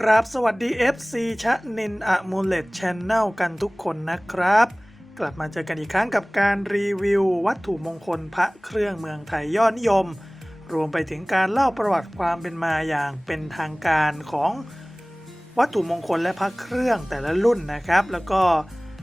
ครับสวัสดี FC ชะนินอะมูเลตชแนลกันทุกคนนะครับ กลับมาเจอกันอีกครั้งกับการรีวิว วัตถุมงคลพระเครื่องเมืองไทยยอดนิยม รวมไปถึงการเล่าประวัติความเป็นมาอย่างเป็นทางการของวัตถุมงคลและพระเครื่องแต่ละรุ่นนะครับ แล้วก็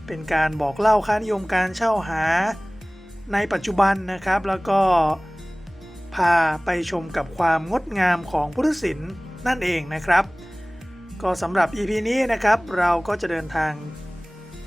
เป็นการบอกเล่าค่านิยมการเช่าหาในปัจจุบันนะครับ แล้วก็พาไปชมกับความงดงามของพุทธศิลป์นั่นเองนะครับ ก็สำหรับ EP นี้นะครับเราก็จะเดินทาง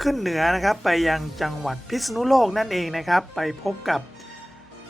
ขึ้นเหนือนะครับไปยังจังหวัดพิษณุโลกนั่นเองนะครับ ไปพบกับ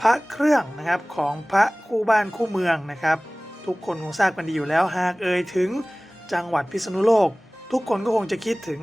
พระเครื่องนะครับของพระคู่บ้านคู่เมืองนะครับ ทุกคนคงทราบกันดีอยู่แล้วหากเอ่ยถึงจังหวัดพิษณุโลก ทุกคนก็คงจะคิดถึง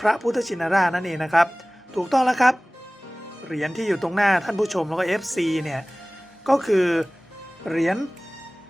พระพุทธชินราชนั่นเองนะครับ ถูกต้องแล้วครับ เหรียญที่อยู่ตรงหน้าท่านผู้ชมแล้วก็ FC เนี่ยก็คือเหรียญ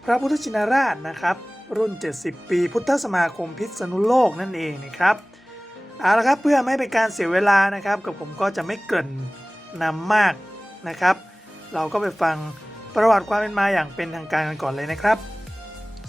พระพุทธชินราชนะครับ รุ่น 70 ปี พุทธสมาคมพิษณุโลกนั่นเองนะครับเอาละครับเพื่อไม่เป็นการเสียเวลานะครับกับผมก็จะไม่เกริ่นนำมากนะครับ เราก็ไปฟังประวัติความเป็นมาอย่างเป็นทางการกันก่อนเลยนะครับ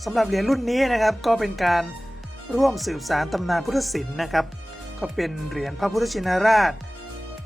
สำหรับเหรียญรุ่นนี้นะครับก็เป็นการร่วมสืบสารตำนานพุทธศิลป์นะครับ ก็เป็นเหรียญพระพุทธชินราช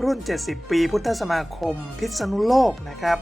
รุ่น 70 ปี พุทธสมาคมพิษณุโลกนะครับ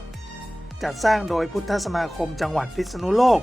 จัดสร้างโดยพุทธสมาคมจังหวัดพิษณุโลก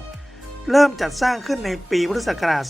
เริ่มจัดสร้างขึ้นในปีพุทธศักราช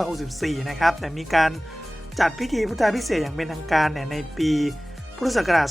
2564 นะครับ แต่มีการจัดพิธีพุทธาพิเศษอย่างเป็นทางการเนี่ยในปีพุทธศักราช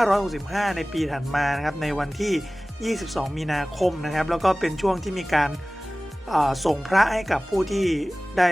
2565 ในปีถัดมานะครับ ในวันที่ 22 มีนาคมนะครับ แล้วก็เป็นช่วงที่มีการาส่งพระให้กับผู้ที่ได้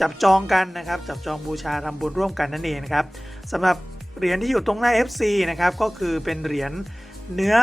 จับจองกันนะครับ จับจองบูชาทำบุญร่วมกันนั่นเองนะครับสำหรับเหรียญที่อยู่ตรงหน้า FC นะครับ ก็คือเป็นเหรียญเนื้อ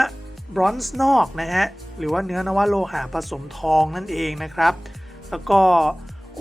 บรอนซ์นอกนะฮะหรือว่าเนื้อนวโลหะผสมทองนั่นเองนะครับ แล้วก็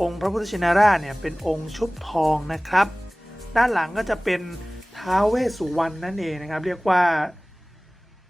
องค์พระพุทธชินราชเนี่ยเป็นองค์ชุบทองนะครับ ด้านหลังก็จะเป็นท้าวเวสสุวรรณนั่นเองนะครับ เรียกว่า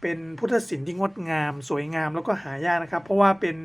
เป็นพุทธศิลป์ที่งดงาม สวยงามแล้วก็หายากนะครับ เพราะว่าเป็น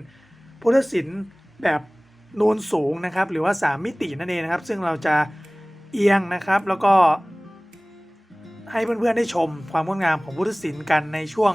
พุทธศิลป์แบบนูนสูงนะครับ หรือว่า 3 มิตินั่นเองนะครับ ซึ่งเราจะเอียงนะครับแล้วก็ให้เพื่อนๆได้ชมความงดงามของพุทธศิลป์กันในช่วง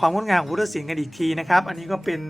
ความงดงามของพุทธศิลป์กันอีกทีนะครับ อันนี้ก็เป็น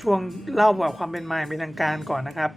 ช่วงเล่าประวัติความเป็นมาเป็นทางการก่อนนะครับ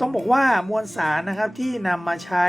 ต้องบอกว่ามวลสารนะครับที่นำมาใช้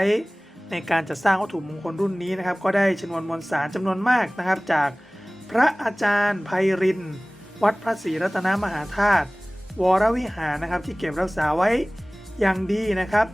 ในการจัดสร้างวัตถุมงคลรุ่นนี้นะครับ ก็ได้ชนวนมวลสารจำนวนมากนะครับ จากพระอาจารย์ไพรินทร์วัดพระศรีรัตนมหาธาตุวรวิหารนะครับที่เก็บรักษาไว้อย่างดีนะครับ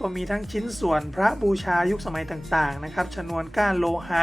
ก็มีทั้งชิ้นส่วนพระบูชายุคสมัยต่างๆนะครับชนวนก้านโลหะ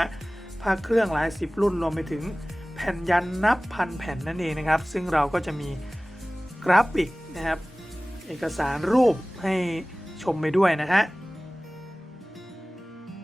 พระเครื่องหลายสิบรุ่นรวมไปถึง ผ่นยันนับพันแผ่นนั่นเองนะครับ ซึ่งเราก็จะมีกราฟิกนะครับ เอกสารรูปให้ชมไปด้วยนะฮะ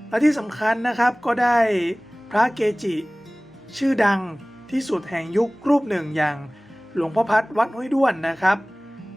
และที่สำคัญนะครับก็ได้พระเกจิ ชื่อดังที่สุดแห่งยุครูปหนึ่งอย่างหลวงพ่อพัดวัดห้วยด้วนนะครับ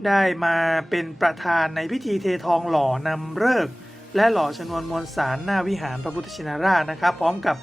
ได้มาเป็นประธานในพิธีเททองหล่อนำเลิก และหล่อชนวนมวลสารหน้าวิหารพระพุทธชินราชนะครับ พร้อมกับ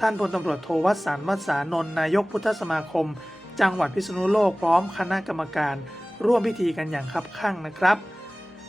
ท่านพลตำรวจโทวัชสันต์วัชสานนท์นายกพุทธสมาคม จังหวัดพิษณุโลกพร้อมคณะกรรมการ ร่วมพิธีกันอย่างคับคั่งนะครับ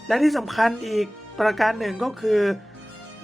และที่สำคัญอีกประการหนึ่งก็คือ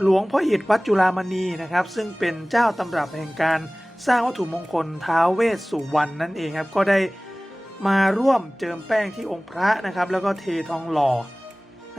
หลวงพ่ออิฐวัดจุฬามณีนะครับ ซึ่งเป็นเจ้าตำรับแห่งการสร้างวัตถุมงคลท้าวเวสสุวรรณนั่นเองครับก็ได้มาร่วมเจิมแป้งที่องค์พระนะครับ แล้วก็เททองหล่อ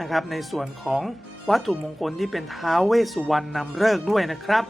นะครับในส่วนของวัตถุมงคลที่เป็นท้าวเวสสุวรรณนำเลิกด้วยนะครับ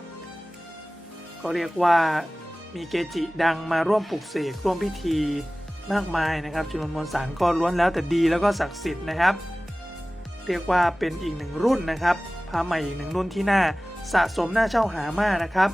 ก็เรียกว่ามีเกจิดังมาร่วมปลุกเสกร่วมพิธีมากมายนะครับจำนวนมวลสารก็ล้วนแล้วแต่ดีแล้วก็ศักดิ์สิทธิ์นะครับ เรียกว่าเป็นอีกหนึ่งรุ่นนะครับพาใหม่อีกหนึ่งรุ่นที่น่าสะสมน่าเช่าหามากนะครับ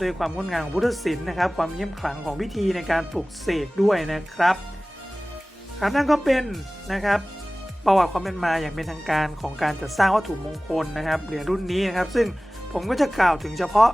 ด้วยความงดงามของพุทธศิลป์นะครับ ความเข้มขลังของพิธีในการปลุกเสกด้วยนะครับ ครับนั่นก็เป็นนะครับประวัติความเป็นมาอย่างเป็นทางการของการจัดสร้างวัตถุมงคลนะครับเหรียญรุ่นนี้นะครับ ซึ่งผมก็จะกล่าวถึงเฉพาะ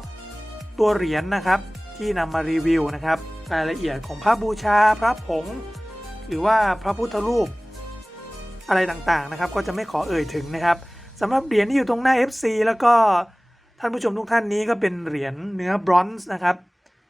ตัวเหรียญนะครับที่นำมารีวิวนะครับรายละเอียดของพระบูชาพระผง หรือว่าพระพุทธรูป อะไรต่างๆนะครับ ก็จะไม่ขอเอ่ยถึงนะครับสำหรับเหรียญที่อยู่ตรงหน้า FC แล้วก็ท่านผู้ชมทุกท่านนี้ก็เป็นเหรียญเนื้อบรอนซ์นะครับ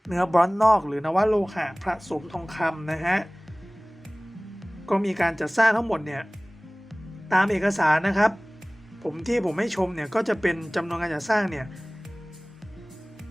เนื้อบรอนซ์นอกหรือนวโลหะผสมทองคำนะฮะก็มีการจัดสร้างทั้งหมดเนี่ยตามเอกสารนะครับ ผมที่ผมให้ชมเนี่ยก็จะเป็นจำนวนการจัดสร้างเนี่ย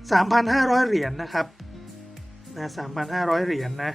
3,500 เหรียญนะครับนะ3,500 เหรียญนะ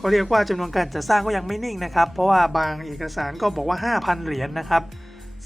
ก็เรียกว่าจำนวนการจัดสร้างก็ยังไม่นิ่งนะครับ เพราะว่าบางเอกสารก็บอกว่า 5,000 เหรียญนะครับ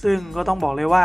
ซึ่งก็ต้องบอกเลยว่า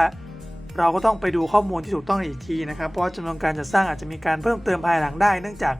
เราก็ต้องไปดูข้อมูลที่ถูกต้องอีกทีนะครับ เพราะว่าจำนวนการจัดสร้างอาจจะมีการเพิ่มเติมภายหลังได้ เนื่องจาก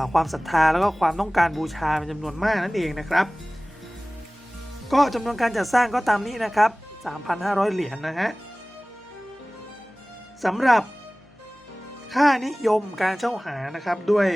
าความศรัทธาแล้วก็ความต้องการบูชาเป็นจำนวนมากนั่นเองนะครับ ก็จำนวนการจัดสร้างก็ตามนี้นะครับ 3,500 เหรียญนะฮะสำหรับ ค่านิยมการเช่าหานะครับด้วย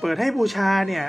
เปิดให้บูชาเนี่ย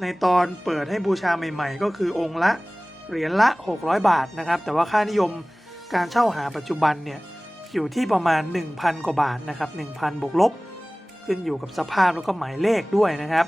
ในตอนเปิดให้บูชาใหม่ ๆ ก็คือองค์ละเหรียญละ 600 บาทนะครับ แต่ว่าค่านิยมการเช่าหาปัจจุบันเนี่ยอยู่ที่ประมาณ 1,000 กว่าบาทนะครับ 1,000 บวกลบ ขึ้นอยู่กับสภาพแล้วก็หมายเลขด้วยนะครับ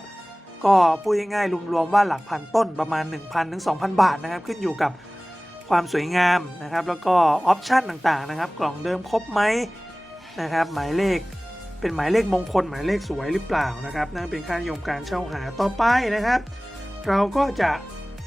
ก็พูดง่ายๆรวมๆว่าหลักพันต้นประมาณ 1,000ถึง2,000 บาทนะครับ ขึ้นอยู่กับความสวยงามนะครับ แล้วก็ออปชันต่างๆนะครับ กล่องเดิมครบไหมนะครับ หมายเลข เป็นหมายเลขมงคลหมายเลขสวยหรือเปล่านะครับ นั่นเป็นค่านิยมการเช่าหาต่อไปนะครับ เราก็จะ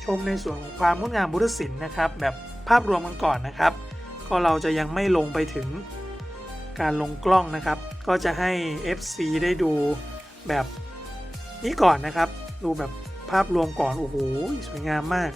ชมในส่วนของความงดงามบุรศิลป์นะครับ แบบภาพรวมกันก่อนนะครับ ก็เราจะยังไม่ลงไปถึงการลงกล้องนะครับ ก็จะให้ FC ได้ดูแบบนี้ก่อนนะครับ ดูแบบภาพรวมก่อนโอ้โหสวยงามมาก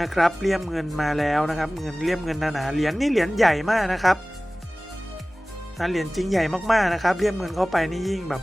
นะครับเลี่ยมเงินมาแล้วนะครับ เงินเลี่ยมเงินหนาๆเหรียญนี่เหรียญใหญ่มากนะครับ นะเหรียญจริงใหญ่มากๆนะครับเลี่ยมเงินเข้าไปนี่ยิ่งแบบ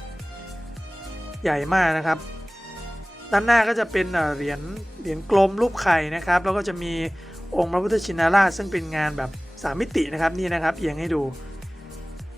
ใหญ่มากนะครับ ด้านหน้าก็จะเป็นเหรียญเหรียญกลมรูปไข่นะครับ แล้วก็จะมีองค์พระพุทธชินราชซึ่งเป็นงานแบบสามมิตินะครับนี่นะครับเอียงให้ดู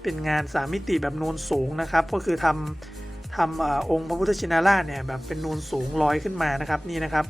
เป็นงานสามมิติแบบนูนสูงนะครับก็คือทำทำออองค์พระพุทธชินราชเนี่ยแบบเป็นนูนสูงลอยขึ้นมานะครับนี่นะครับ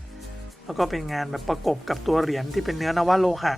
แล้วก็เป็นงานแบบประกบกับตัวเหรียญที่เป็นเนื้อนวโลหะ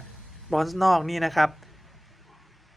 บรอนซ์นอกนี่นะครับ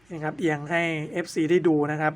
นี่ครับเอียงให้ FC ได้ดูนะครับ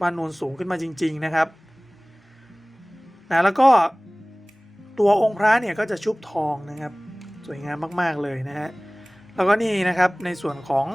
ว่านูนสูงขึ้นมาจริง ๆนะครับนะแล้วก็ตัวองค์พระเนี่ยก็จะชุบทองนะครับ สวยงามมากๆเลยนะฮะแล้วก็นี่นะครับในส่วนของ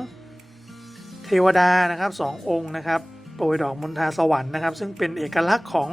เทวดานะครับสององค์นะครับโปรยดอกมณฑาสวรรค์นะครับ ซึ่งเป็นเอกลักษณ์ของ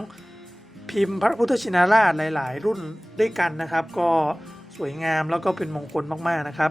พิมพ์พระพุทธชินราชหลาย ๆ รุ่นด้วยกันนะครับ ก็สวยงามแล้วก็เป็นมงคลมากๆนะครับ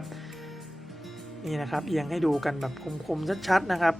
นี่นะครับเอียงให้ดูกันแบบคมๆชัดๆนะครับ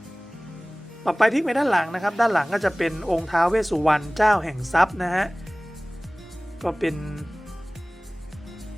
ต่อไปที่ไปด้านหลังนะครับ ด้านหลังก็จะเป็นองค์ท้าวเวสสุวรรณเจ้าแห่งทรัพย์นะฮะก็เป็น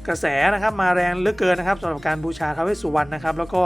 กระแสนะครับมาแรงเหลือเกินนะครับสำหรับการบูชาท้าวเวสสุวรรณนะครับ แล้วก็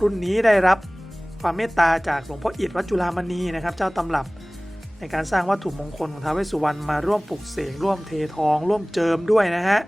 รุ่นนี้ได้รับความเมตตาจากหลวงพ่ออิฐวัดจุฬามณีนะครับ เจ้าตำรับในการสร้างวัตถุมงคลของท้าวเวสสุวรรณมาร่วมปลุกเสกร่วมเททอง ร่วมเจิมด้วยนะฮะ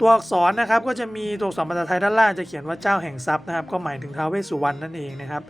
ตัวอักษรนะครับก็จะมีตัวอักษรภาษาไทยด้านล่างจะเขียนว่าเจ้าแห่งทรัพย์นะครับ ก็หมายถึงท้าวเวสสุวรรณนั่นเองนะครับ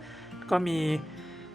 ก็มี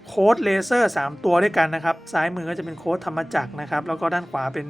โค้ดเลเซอร์ 3 ตัวด้วยกันนะครับ ซ้ายมือก็จะเป็นโค้ดธรรมจักรนะครับ แล้วก็ด้านขวาเป็น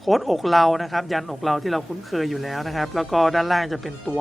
โค้ดอกเรานะครับ ยันอกเราที่เราคุ้นเคยอยู่แล้วนะครับ แล้วก็ด้านล่างจะเป็นตัว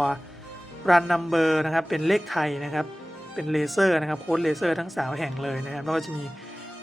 รันนัมเบอร์นะครับ เป็นเลขไทยนะครับ เป็นเลเซอร์นะครับ โค้ดเลเซอร์ทั้ง 3 แห่งเลยนะครับ แล้วก็จะมี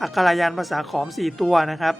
อักขรายันภาษาขอม 4 ตัวนะครับ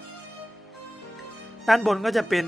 ด้านบนก็จะเป็น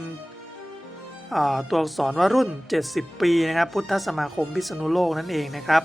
ตัวอักษรว่ารุ่น 70 ปีนะครับพุทธสมาคมพิษณุโลกนั่นเองนะครับ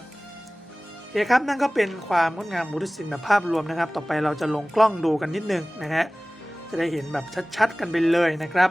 โอเคครับนั่นก็เป็นความงดงามบุรุษศิลป์แบบภาพรวมนะครับ ต่อไปเราจะลงกล้องดูกันนิดนึงนะฮะจะได้เห็นแบบชัดๆกันไปเลยนะครับ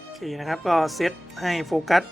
โอเคนะครับก็เซตให้โฟกัส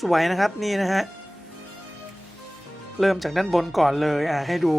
สวยๆนะครับนี่นะฮะเริ่มจากด้านบนก่อนเลยอ่าให้ดู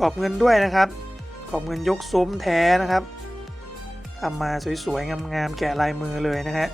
กรอบเงินด้วยนะครับกรอบเงินยกซุ้มแท้นะครับ ทำมาสวยๆ งามๆ แกะลายมือเลยนะฮะ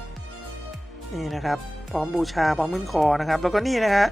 นี่นะครับ พร้อมบูชา พร้อมมืนคอนะครับ แล้วก็นี่นะฮะ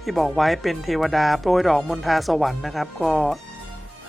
ที่บอกไว้เป็นเทวดาโปรยดอกมณฑาสวรรค์นะครับ ก็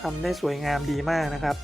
ทำได้สวยงามดีมากนะครับ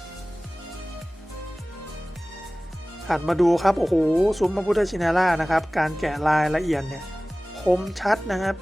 หันมาดูครับ โอ้โห ซุ้มพระพุทธชินรานะครับ การแกะลายละเอียดเนี่ยคมชัดนะครับ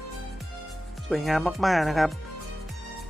สวยงามมากๆนะครับ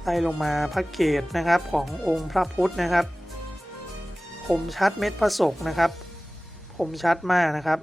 ไล่ลงมาพระเกตนะครับขององค์พระพุทธนะครับ คมชัดเม็ดพระศกนะครับคมชัดมากนะครับ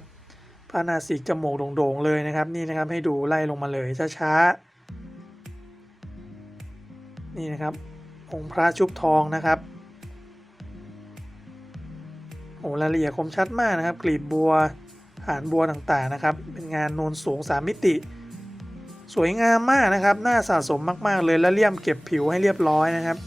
พระนาสิกจมูกโด่งๆเลยนะครับ นี่นะครับให้ดูไล่ลงมาเลยช้าๆนี่นะครับองค์พระชุบทองนะครับโอ้รายละเอียดคมชัดมากนะครับ กลีบบัวหานบัวต่างๆนะครับ เป็นงานนูนสูง 3 มิติ สวยงามมากนะครับ น่าสะสมมากๆเลย แล้วเลี่ยมเก็บผิวให้เรียบร้อยนะครับ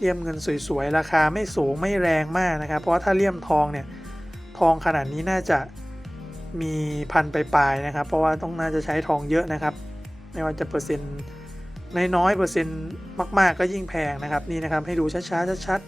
เลี่ยมเงินสวยๆ ราคาไม่สูงไม่แรงมากนะครับ เพราะว่าถ้าเลี่ยมทองเนี่ยทองขนาดนี้น่าจะมีพันไปลายนะครับ เพราะว่าต้องน่าจะใช้ทองเยอะนะครับ ไม่ว่าจะเปอร์เซ็นต์น้อยๆเปอร์เซ็นต์มากๆก็ยิ่งแพงนะครับนี่นะครับให้ดูช้าๆชัด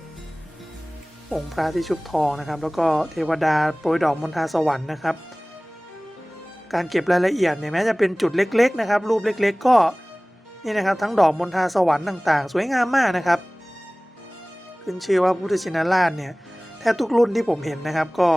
ๆองค์พระที่ชุบทองนะครับ แล้วก็เทวดาโปรยดอกมณฑาสวรรค์นะครับ การเก็บรายละเอียดเนี่ยแม้จะเป็นจุดเล็ก ๆ นะครับ รูปเล็ก ๆ ก็นี่นะครับทั้งดอกมณฑาสวรรค์ต่าง ๆ สวยงามมากนะครับ ขึ้นชื่อว่าพุทธชินราชเนี่ยแทบทุกรุ่นที่ผมเห็นนะครับ ก็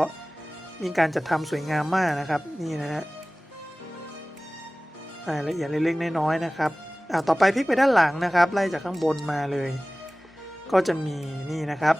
มีการจัดทำสวยงามมากนะครับนี่นะฮะรายละเอียดเล็กๆน้อยๆนะครับอ่าต่อไปพลิกไปด้านหลังนะครับ ไล่จากข้างบนมาเลย ก็จะมีนี่นะครับ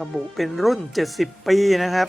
ระบุเป็นรุ่น 70 ปีนะครับ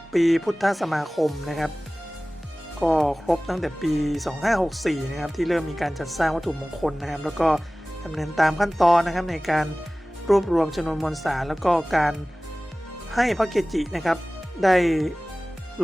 70 ปีพุทธสมาคมนะครับ ก็ครบตั้งแต่ปี 2564 นะครับ ที่เริ่มมีการจัดสร้างวัตถุมงคลนะครับ แล้วก็ ดำเนินตามขั้นตอนนะครับในการรวบรวมจำนวนมวลสาร แล้วก็การให้พระเกจินะครับ ได้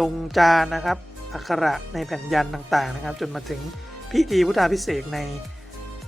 ลงจานนะครับอักขระในแผ่นยันต่างๆนะครับ จนมาถึงพิธีพุทธาพิเศษใน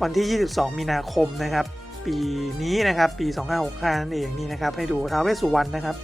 วันที่ 22 มีนาคมนะครับ ปีนี้นะครับ ปี 2565 นั่นเองนี่นะครับ ให้ดูท้าวเวสสุวรรณนะครับ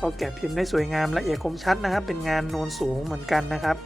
ก็แกะพิมพ์ได้สวยงามละเอียดคมชัดนะครับ เป็นงานโนนสูงเหมือนกันนะครับ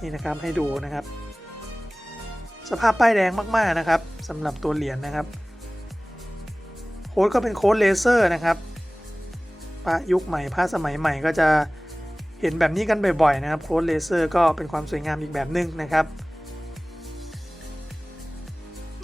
นี่นะครับให้ดูนะครับ สภาพป้ายแดงมากๆนะครับสำหรับตัวเหรียญนะครับ โค้ดก็เป็นโค้ดเลเซอร์นะครับพระยุคใหม่พระสมัยใหม่ก็จะเห็นแบบนี้กันบ่อยๆนะครับโค้ดเลเซอร์ก็เป็นความสวยงามอีกแบบหนึ่งนะครับ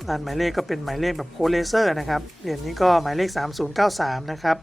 ลานหมายเลขก็เป็นหมายเลขแบบโค้ดเลเซอร์นะครับเหรียญนี้ก็หมายเลข 3093 นะครับ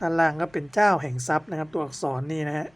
ด้านล่างก็เป็นเจ้าแห่งทรัพย์นะครับ ตัวอักษรนี่นะฮะ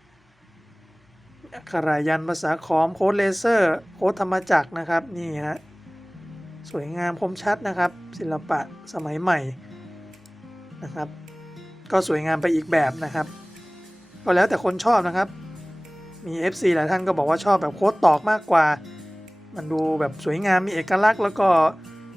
อักขรายันภาษาขอมโค้ดเลเซอร์โค้ดธรรมจักรนะครับนี่ฮะสวยงามคมชัดนะครับ ศิลปะสมัยใหม่นะครับ ก็สวยงามไปอีกแบบนะครับก็แล้วแต่คนชอบนะครับ มี FC หลายท่านก็บอกว่าชอบแบบโค้ดตอกมากกว่า มันดูแบบสวยงามมีเอกลักษณ์แล้วก็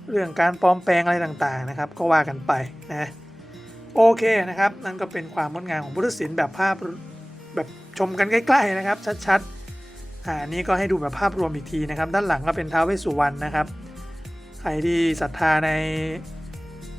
เรื่องการปลอมแปลงอะไรต่างๆนะครับ ก็ว่ากันไปนะโอเคนะครับ นั่นก็เป็นความงดงามของพุทธศิลป์แบบภาพ แบบชมกันใกล้ๆนะครับ ชัดๆอ่าอันนี้ก็ให้ดูแบบภาพรวมอีกทีนะครับ ด้านหลังก็เป็นท้าวเวสสุวรรณนะครับ ใครที่ศรัทธาใน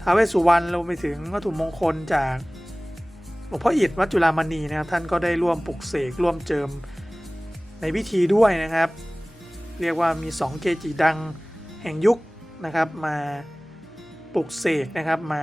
ท้าวเวสสุวรรณรวมไปถึงวัตถุมงคลจากหลวงพ่ออิฐวัดจุฬามณีนะครับท่านก็ได้ร่วมปลุกเสกร่วมเจิมในพิธีด้วยนะครับ เรียกว่ามี 2 เกจิดังแห่งยุคนะครับ มาปลุกเสกนะครับมา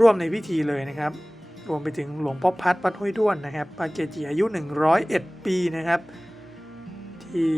ร่วมในพิธีเลยนะครับ รวมไปถึงหลวงพ่อพัดวัดห้วยด้วนนะครับพระเกจิอายุ 101 ปีนะครับ ที่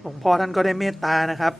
หลวงพ่อท่านก็ได้เมตตานะครับ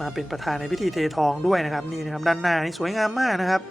มาเป็นประธานในพิธีเททองด้วยนะครับนี่นะครับด้านหน้านี่สวยงามมากนะครับ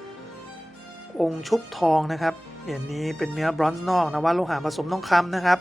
องค์ชุบทองนะครับเหรียญนี้เป็นเนื้อบรอนซ์นอกนะว่าโลหะผสมทองคำนะครับ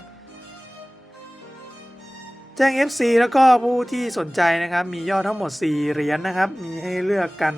แจ้ง FC แล้วก็ผู้ที่สนใจนะครับ มียอดทั้งหมด 4 เหรียญนนะครับ มีให้เลือกกัน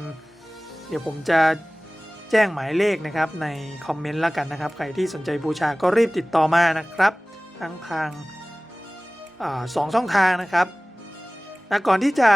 เดี๋ยวผมจะ แจ้งหมายเลขนะครับในคอมเมนต์แล้วกันนะครับ ใครที่สนใจบูชาก็รีบติดต่อมานะครับ ทั้งทางอสองช่องทางนะครับนะก่อนที่จะ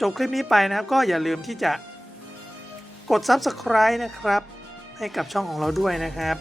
จบคลิปนี้ไปนะครับ ก็อย่าลืมที่จะกด Subscribe นะครับ ให้กับช่องของเราด้วยนะครับ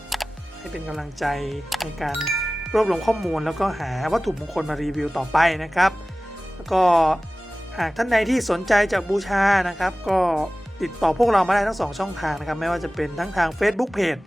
ให้เป็นกำลังใจในการรวบรวมข้อมูลแล้วก็หาวัตถุมงคลมารีวิวต่อไปนะครับ แล้วก็หากท่านใดที่สนใจจะบูชานะครับ ก็ ติดต่อพวกเรามาได้ทั้ง 2 ช่องทางนะครับ ไม่ว่าจะเป็นทั้งทาง Facebook Page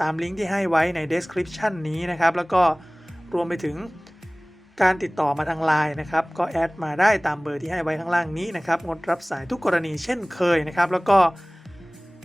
ตามลิงก์ที่ให้ไว้ใน description นี้นะครับ แล้วก็รวมไปถึงการติดต่อมาทางไลน์นะครับ ก็แอดมาได้ตามเบอร์ที่ให้ไว้ข้างล่างนี้นะครับ งดรับสายทุกกรณีเช่นเคยนะครับ แล้วก็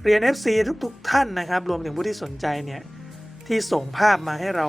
เรียน FC ทุกๆท่านนะครับ รวมถึงผู้ที่สนใจเนี่ยที่ส่งภาพมาให้เรา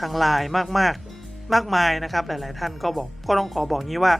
ทางไลน์มากๆมากมายนะครับ หลาย ๆ ท่านก็บอกก็ต้องขอบอกงี้ว่า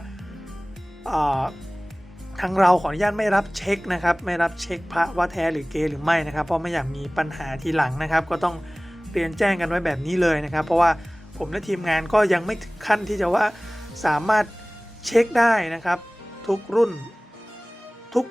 ทางเราขออนุญาตไม่รับเช็คนะครับ ไม่รับเช็คพระว่าแท้หรือเกหรือไม่นะครับ เพราะไม่อยากมีปัญหาทีหลังนะครับ ก็ต้องเรียนแจ้งกันไว้แบบนี้เลยนะครับ เพราะว่าผมและทีมงานก็ยังไม่ถึงขั้นที่จะว่าสามารถเช็คได้นะครับ ทุกรุ่นทุก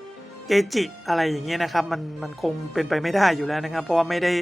เกจิอะไรอย่างเงี้ยนะครับ มันมันคงเป็นไปไม่ได้อยู่แล้วนะครับ เพราะว่าไม่ได้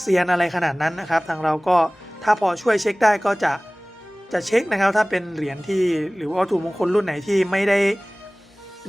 เซียนอะไรขนาดนั้นนะครับ ทางเราก็ถ้าพอช่วยเช็คได้ก็จะจะเช็คนะครับ ถ้าเป็นเหรียญที่หรือว่าวัตถุมงคลรุ่นไหนที่ไม่ได้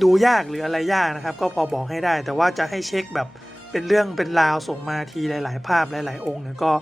ดูยากหรืออะไรยากนะครับ ก็พอบอกให้ได้ แต่ว่าจะให้เช็คแบบเป็นเรื่องเป็นราวส่งมาทีหลาย ๆ ภาพหลาย ๆ องค์เนี่ยก็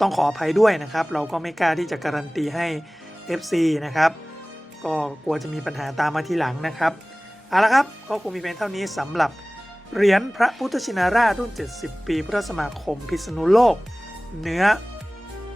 ต้องขออภัยด้วยนะครับ เราก็ไม่กล้าที่จะการันตีให้ FC นะครับก็กลัวจะมีปัญหาตามมาทีหลังนะครับเอาละครับก็คงมีเพียงเท่านี้สำหรับเหรียญพระพุทธชินราชรุ่น 70 ปีพุทธสมาคมพิษณุโลก เนื้อ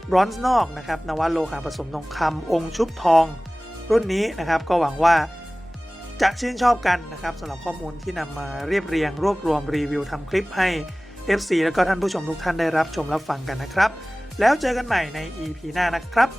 บรอนซ์นอกนะครับนวโลหะผสมทองคำองค์ชุบทอง รุ่นนี้นะครับก็หวังว่า จะชื่นชอบกันนะครับสำหรับข้อมูลที่นำมาเรียบเรียง รวบรวมรีวิวทำคลิปให้ FC แล้วก็ท่านผู้ชมทุกท่านได้รับชมรับฟังกันนะครับ แล้วเจอกันใหม่ใน EP หน้านะครับ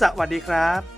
สวัสดีครับ